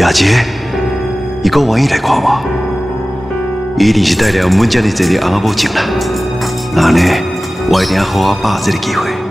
雅杰，伊讲愿意来看我，伊一定是带了阮遮尔侪的翁某情啦。那呢，我一定要好好把握这个机会。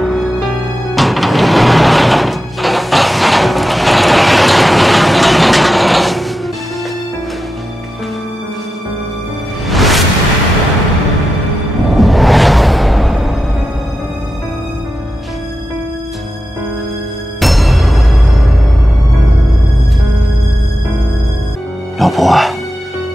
老婆啊，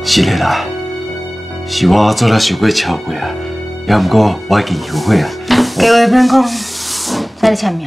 是的啦，是我做了太过超过啊，也毋过我已经后悔啊。给我一片空，再来签名。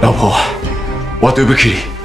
老婆，我对不起你，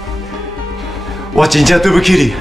我真正对不起你。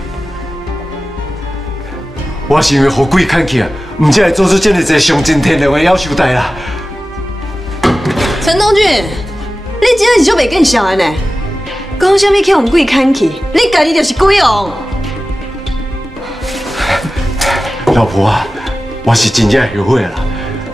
我是因为互鬼看起啊，唔才会做出这么侪伤尽天良的要求代啦。陈东俊，你真的是足袂见笑的呢？讲什么去用鬼看去？你家己就是鬼王。老婆啊，我是真正后悔啦。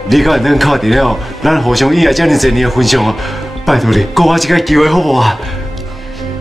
你敢会能靠得了，咱互相以后这么侪年的分享啊？拜托你，给我一个机会好不好？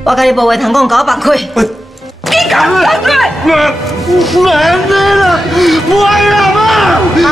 我甲你无话通讲，甲我放开。你敢不？难得了，不爱了吗？妈，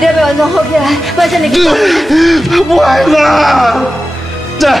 你要不要完全好起来？不然这里去。不爱了，这，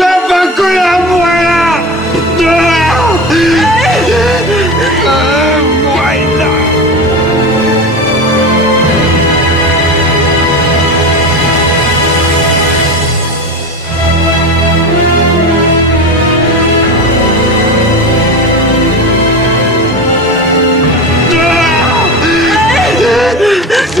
我，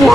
我，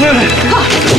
啊，啊。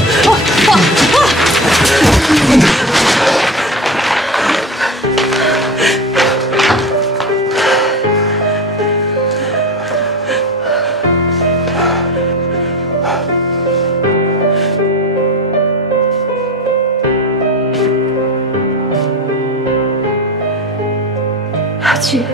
阿俊，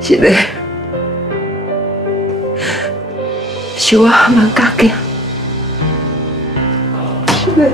是的，是我还蛮家己。是的。